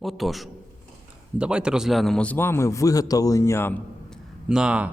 Отож, давайте розглянемо з вами виготовлення на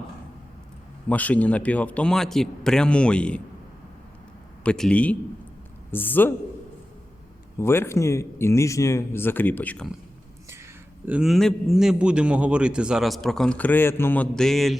машині напівавтоматі прямої петлі з верхньою і нижньою закріпочками. Не, не будемо говорити зараз про конкретну модель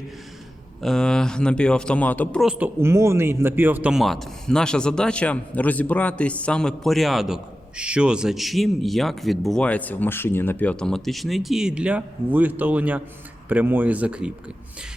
е, напівавтомату, просто умовний напівавтомат. Наша задача розібратись саме порядок, що за чим, як відбувається в машині напівавтоматичної дії для виготовлення прямої закріпки.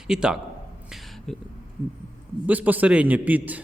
І так, безпосередньо під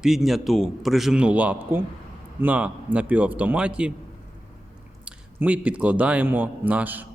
підняту прижимну лапку на напівавтоматі ми підкладаємо наш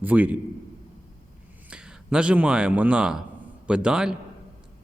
виріб. Нажимаємо на педаль,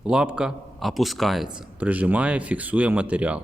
лапка опускається, прижимає, фіксує матеріал.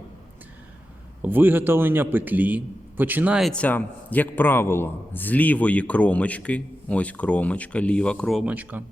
Виготовлення петлі починається, як правило, з лівої кромочки. Ось кромочка, ліва кромочка.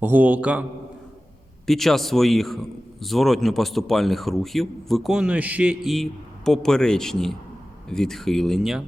Голка під час своїх зворотньо-поступальних рухів виконує ще і поперечні відхилення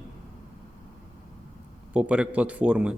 поперек платформи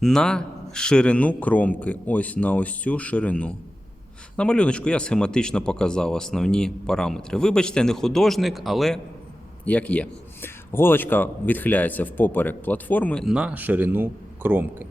на ширину кромки. Ось на ось цю ширину. На малюночку я схематично показав основні параметри. Вибачте, не художник, але як є. Голочка відхиляється в поперек платформи на ширину кромки.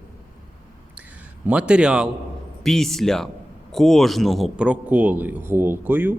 Матеріал після кожного проколи голкою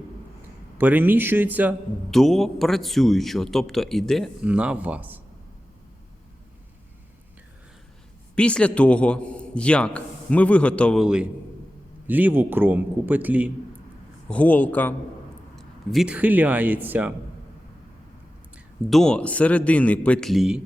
переміщується до працюючого, тобто йде на вас. Після того, як ми виготовили ліву кромку петлі, голка відхиляється до середини петлі,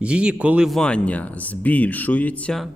її коливання збільшується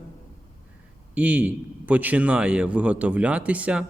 і починає виготовлятися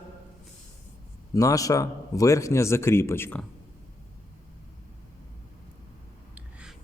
наша верхня закріпочка.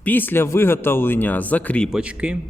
Після виготовлення закріпочки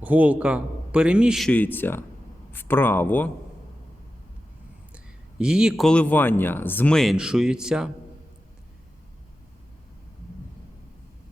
голка переміщується вправо, її коливання зменшується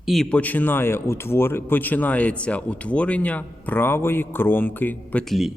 і починає утвор... починається утворення правої кромки петлі.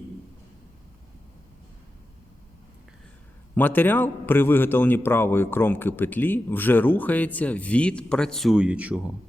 Матеріал при виготовленні правої кромки петлі вже рухається від працюючого.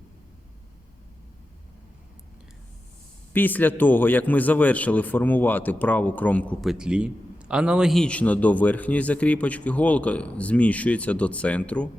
Після того, як ми завершили формувати праву кромку петлі, аналогічно до верхньої закріпочки, голка зміщується до центру,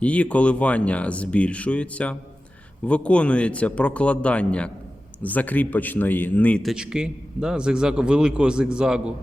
її коливання збільшується, виконується прокладання закріпочної ниточки да, зигзагу, великого зигзагу.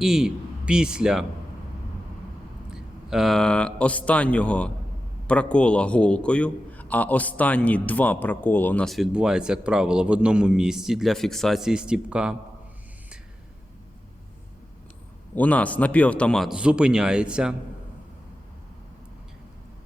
І після е, останнього прокола голкою, а останні два проколи у нас відбуваються, як правило, в одному місці для фіксації стіпка. У нас напівавтомат зупиняється.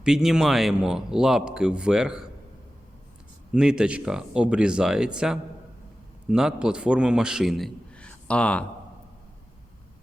Піднімаємо лапки вверх, ниточка обрізається над платформою машини. А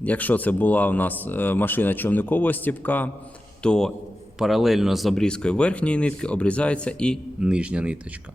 Якщо це була у нас е, машина човникового стіпка, то паралельно з обрізкою верхньої нитки обрізається і нижня ниточка.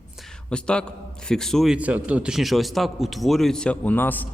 Ось так фіксується, точніше, ось так утворюється у нас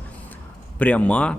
пряма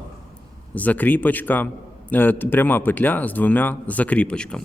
закріпочка, е, пряма петля з двома закріпочками.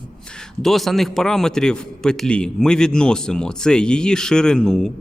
До основних параметрів петлі ми відносимо це її ширину,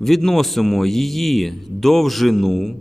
відносимо її довжину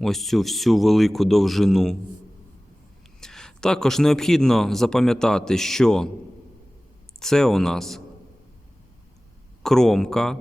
ось цю всю велику довжину. Також необхідно запам'ятати, що це у нас кромка,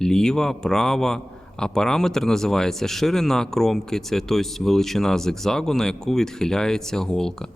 ліва, права, а параметр називається ширина кромки, це тобто величина зигзагу, на яку відхиляється голка.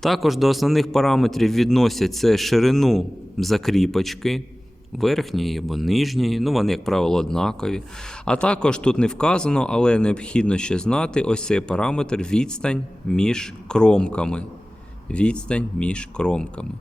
Також до основних параметрів відносять це ширину закріпочки верхньої або нижньої, ну вони, як правило, однакові. А також тут не вказано, але необхідно ще знати ось цей параметр відстань між кромками. Відстань між кромками.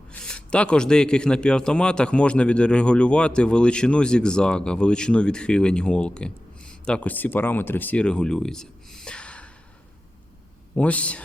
Також в деяких напівавтоматах можна відрегулювати величину зігзага, величину відхилень голки. Так, ось ці параметри всі регулюються. Ось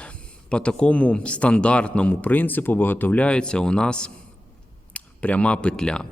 по такому стандартному принципу виготовляється у нас пряма петля.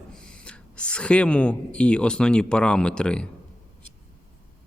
Схему і основні параметри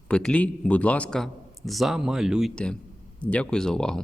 петлі, будь ласка, замалюйте. Дякую за увагу.